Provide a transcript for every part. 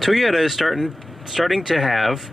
Toyota is starting starting to have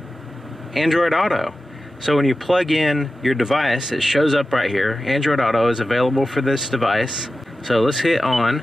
Android Auto. So when you plug in your device, it shows up right here. Android Auto is available for this device. So let's hit on.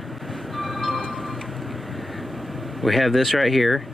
We have this right here.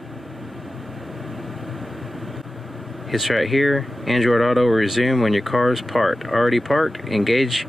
It's right here. Android Auto will resume when your car is parked. Already parked, engage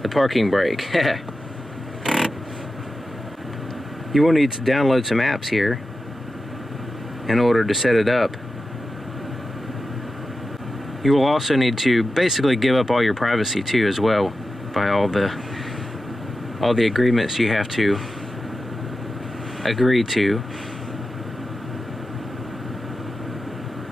the parking brake. you will need to download some apps here in order to set it up. You will also need to basically give up all your privacy too as well by all the all the agreements you have to agree to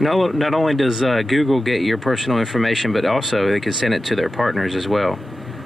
No, not only does uh, Google get your personal information, but also they can send it to their partners as well.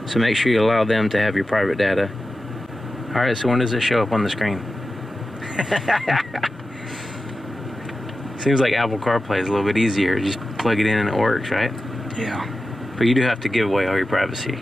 So make sure you allow them to have your private data. All right, so when does it show up on the screen? Seems like Apple CarPlay is a little bit easier. Just plug it in and it works, right? Yeah. But you do have to give away all your privacy.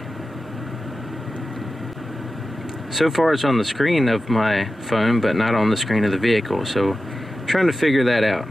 So far it's on the screen of my phone, but not on the screen of the vehicle. So trying to figure that out.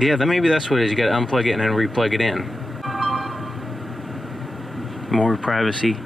Yeah, then maybe that's what it is. You gotta unplug it and then replug it in. More privacy.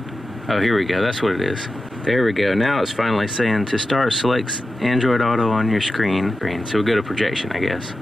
Oh, here we go. That's what it is. There we go. Now it's finally saying to start, select Android Auto on your screen. So we go to projection, I guess.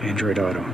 Android Auto.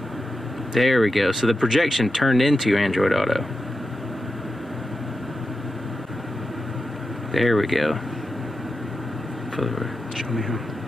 There we go. So the projection turned into Android Auto. There we go. Show me how.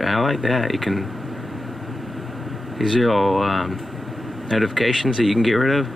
I like that. You can. These are all um, notifications that you can get rid of.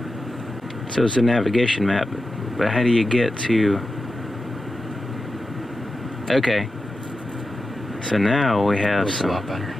So it's a navigation map, but how do you get to? Okay. So now we have some a lot better.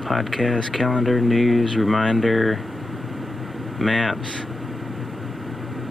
podcast, calendar, news, reminder, maps,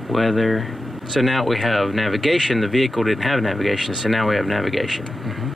weather. So now we have navigation. The vehicle didn't have navigation, so now we have navigation. Mm-hmm.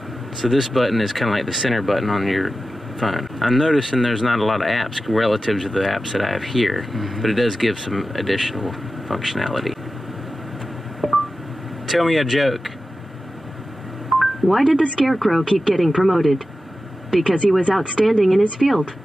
So this button is kind of like the center button on your phone. I'm noticing there's not a lot of apps relative to the apps that I have here, Mhm. but it does give some additional functionality. Tell me a joke. Why did the Scarecrow keep getting promoted? Because he was outstanding in his field.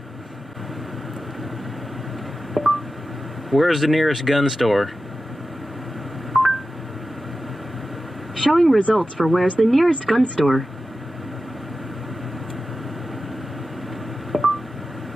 Where's the nearest gun store? Showing results for where's the nearest gun store.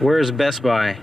Where's Best Buy?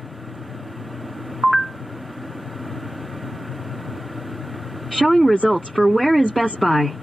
Showing results for where is Best Buy.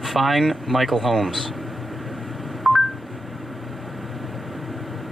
Find Michael Holmes.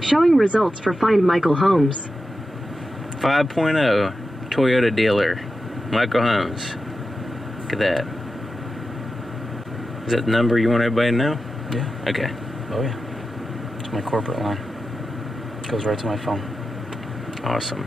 Showing results for Find Michael Holmes. 5.0 Toyota dealer, Michael Holmes. Look at that. Is that the number you want everybody to know? Yeah. Okay. Oh yeah. My corporate line. Goes right to my phone. Awesome.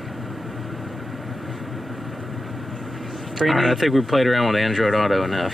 Pretty right, I think we played around with Android Auto enough.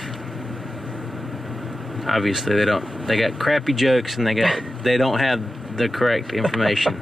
Obviously, they don't. They got crappy jokes, and they got they don't have the correct information.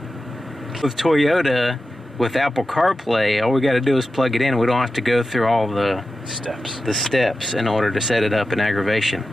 with Toyota, with Apple CarPlay, all we got to do is plug it in. We don't have to go through all the Steps. the steps in order to set it up in aggravation.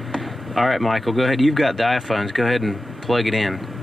All right, Michael, go ahead. You've got the iPhones. Go ahead and plug it in.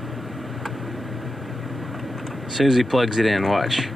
As soon as he plugs it in, watch.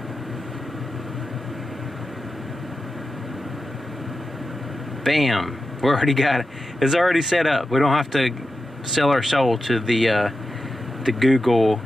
Bam! We already got it. It's already set up. We don't have to sell our soul to the uh, the Google.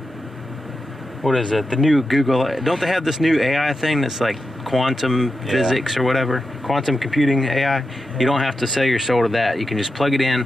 What is it? The new Google. Don't they have this new AI thing that's like quantum Yeah. physics or whatever? Quantum computing AI. You don't have to sell your soul to that. You can just plug it in,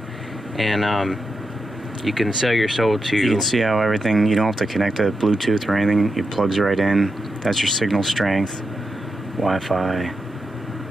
and um, You can sell your soul to. You can see how everything, you don't have to connect to Bluetooth or anything. It plugs right in. That's your signal strength, Wi Fi,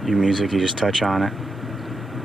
your music, you just touch on it.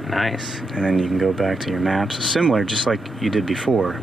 Nice. And then you can go back to your maps. Similar, just like you did before.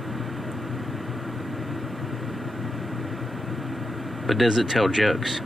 But does it tell jokes?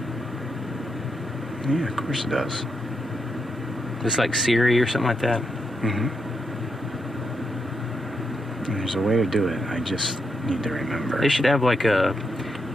Yeah, of course it does. It's like Siri or something like that. hmm And there's a way to do it. I just need to remember. They should have like a.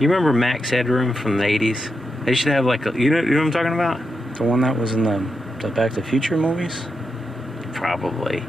You remember Max Headroom from the '80s? They should have like a. You know, you know what I'm talking about? The one that was in the, the Back to the Future movies? Probably.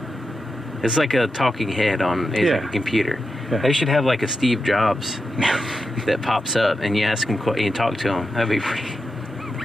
It's like a talking head on a Yeah. computer. Yeah. They should have like a Steve Jobs that pops up and you ask him, que- you talk to him. That'd be pretty.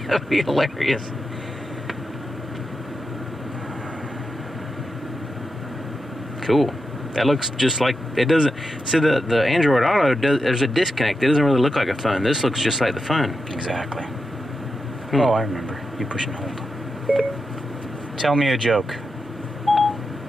That'd be hilarious. Cool. That looks just like it doesn't. See the the Android Auto does. There's a disconnect. It doesn't really look like a phone. This looks just like the phone. Exactly. Hmm. Oh, I remember. You push and hold. Tell me a joke.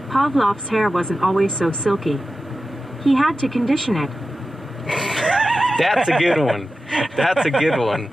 Pavlov's hair wasn't always so silky. He had to condition it. That's a good one. That's a good one.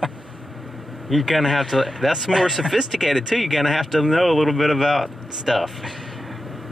You're gonna have to. That's more sophisticated too. You're gonna have to know a little bit about stuff,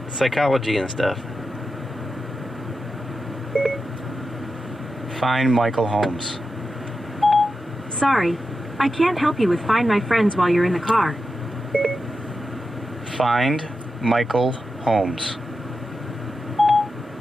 psychology and stuff. Find Michael Holmes. Sorry, I can't help you with Find My Friends while you're in the car. Find Michael Holmes.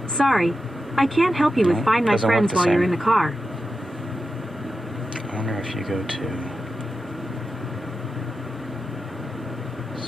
Sorry, I can't help you with No, Find My Friends while you're in the car. I wonder if you go to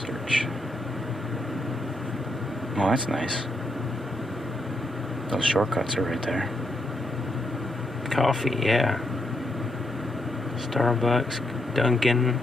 search. Oh, that's nice. Those shortcuts are right there. Coffee, yeah. Starbucks, Dunkin'.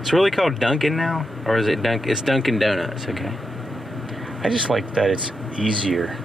It's really called Dunkin' now, or is it Dunk? It's Dunkin' Donuts. Okay. I just like that it's easier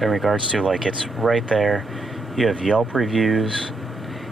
in regards to like it's right there. You have Yelp reviews.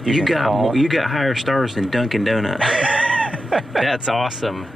You, can got call. more, you got higher stars than Dunkin' Donuts. That's awesome.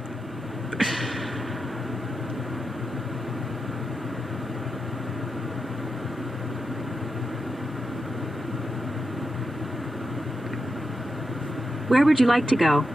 Where would you like to go?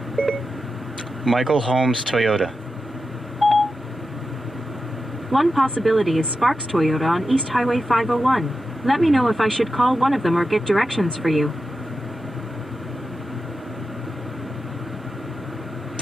Michael Holmes Toyota. One possibility is Sparks Toyota on East Highway 501. Let me know if I should call one of them or get directions for you.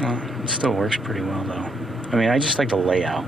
Well, it still works pretty well though. I mean, I just like the layout.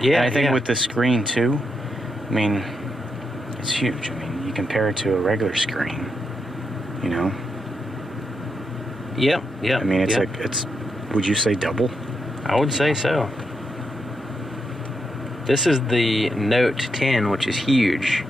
Yeah, And I think yeah. with the screen too. I mean, it's huge. I mean, you compare it to a regular screen. You know, Yep, yeah. I mean, it's yep. like it's. Would you say double? I would say so. This is the Note 10, which is huge,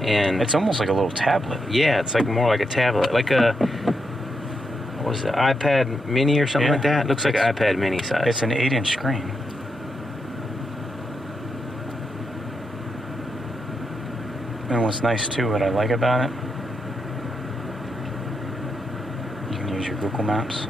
and It's almost like a little tablet. yeah, it's like more like a tablet, like a what was it, iPad Mini or something Yeah. like that. It looks like an iPad Mini size. It's an eight-inch screen. And what's nice too, what I like about it, you can use your Google Maps.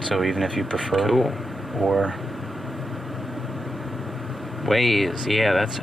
So even if you prefer, cool. or Waze, yeah, that's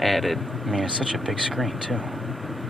added. I mean, it's such a big screen too.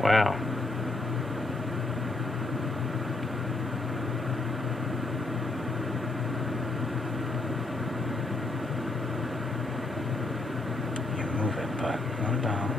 Wow. You move it, but what about?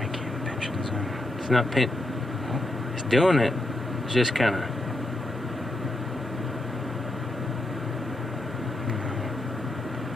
I can't pinch zoom. It's not pin. It's doing it. It's just kind of.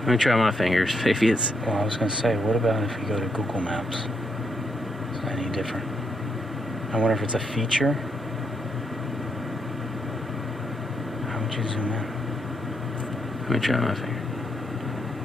Let me try my fingers. Maybe it's. Well, I was gonna say, what about if you go to Google Maps? Is that any different? I wonder if it's a feature. How would you zoom in? Let me try my finger.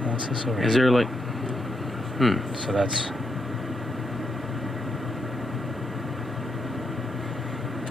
What's this over Is here? there like? Hmm. So that's.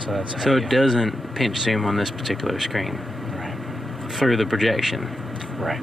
So that's. So you- it doesn't pinch zoom on this particular screen Right. through the projection. Right.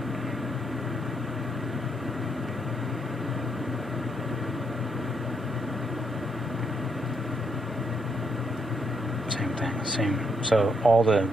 same. Thing, same. So all the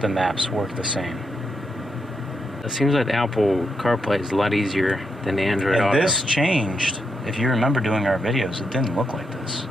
the maps work the same. It seems like Apple CarPlay is a lot easier than the Android And Auto. this changed. If you remember doing our videos, it didn't look like this.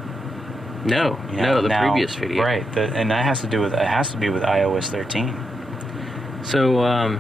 No, You no, the now- previous video. Right, the, and that has to do with it has to be with iOS 13. So, um,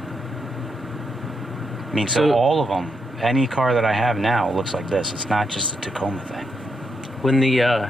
I mean, so, So- all of them, any car that I have now looks like this. It's not just a Tacoma thing. when the uh,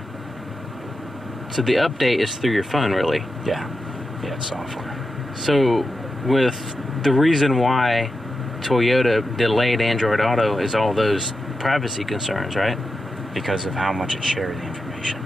so the update is through your phone, really. Yeah, yeah, it's software. So, with the reason why Toyota delayed Android Auto is all those privacy concerns, right? because of how much it shared the information.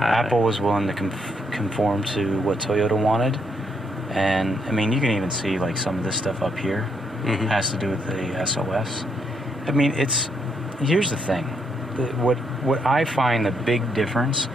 Apple was willing to conf- conform to what Toyota wanted, and I mean, you can even see like some of this stuff up here Mhm. has to do with the SOS. I mean, it's here's the thing. What what I find the big difference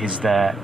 is that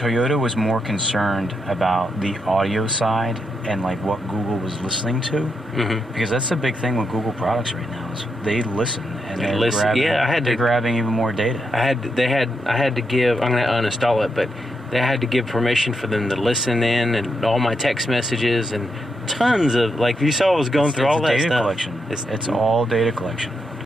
Toyota was more concerned about the audio side and like what Google was listening to mhm. because that's the big thing with Google products right now is they listen and They they're listen. grabbing, Yeah, I had they're to- grabbing even more data. I had they had I had to give I'm gonna uninstall it, but they had to give permission for them to listen in and all my text messages and tons of like you saw I was going It's- through it's all that data stuff. collection. It's, It's, all data collection.